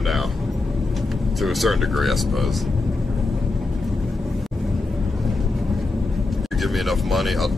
now. To a certain degree, I suppose. If You give me enough money, I'll,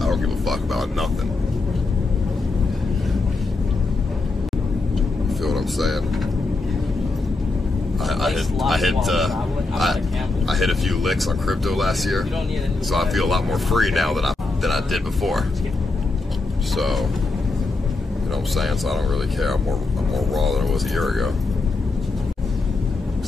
I don't give a fuck about nothing. You feel what I'm saying? I, I hit, I hit, uh, I, I hit a few licks on crypto last year, so I feel a lot more free now than I than I did before. So, you know what I'm saying? So I don't really care. I'm more I'm more raw than I was a year ago.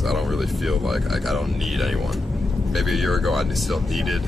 Because I don't really feel like, like I don't need anyone. Maybe a year ago I still needed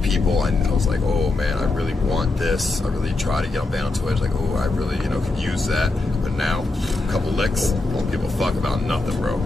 people. I, I was like, oh man, I really want this. I really try to get on banned on Twitch. Like, oh, I really you know can use that. But now, a couple licks, don't give a fuck about nothing, bro.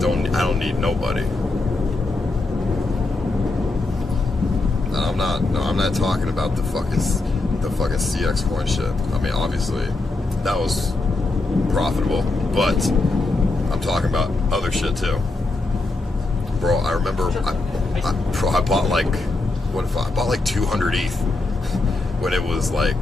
Don't I don't need nobody. And I'm not no, I'm not talking about the fucking the fucking CX coin shit. I mean, obviously, that was profitable, but I'm talking about other shit too. Bro, I remember I, I, bro, I bought like what if I, I bought like 200 ETH when it was like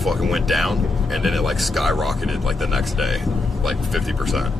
fucking went down and then it like skyrocketed like the next day, like 50%.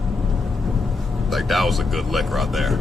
Like that was a good lick right there.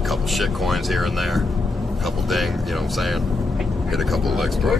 A Couple shit coins here and there. a Couple ding, you know what I'm saying? Hit a couple licks, bro.